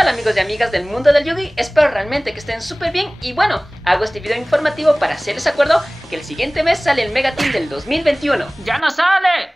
tal amigos y amigas del mundo del Yugi? Espero realmente que estén súper bien y bueno, hago este video informativo para hacerles acuerdo que el siguiente mes sale el Mega Team del 2021. ¡Ya no sale!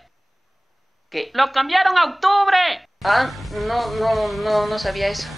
¿Qué? ¡Lo cambiaron a octubre! Ah, no, no, no, no sabía eso.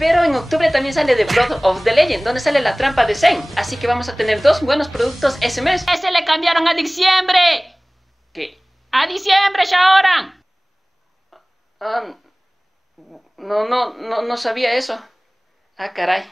Pero en octubre también sale The Blood of the Legend, donde sale la trampa de Zen. Así que vamos a tener dos buenos productos ese mes. ¡Ese le cambiaron a diciembre! ¿Qué? ¡A diciembre, Shaoran! Ah, no, no, no, no sabía eso. Ah, caray.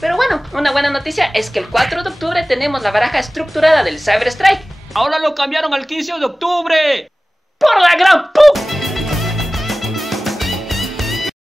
Pero bueno, una buena noticia es que el 4 de octubre tenemos la baraja estructurada del Cyber Strike. ¡Ahora lo cambiaron al 15 de octubre!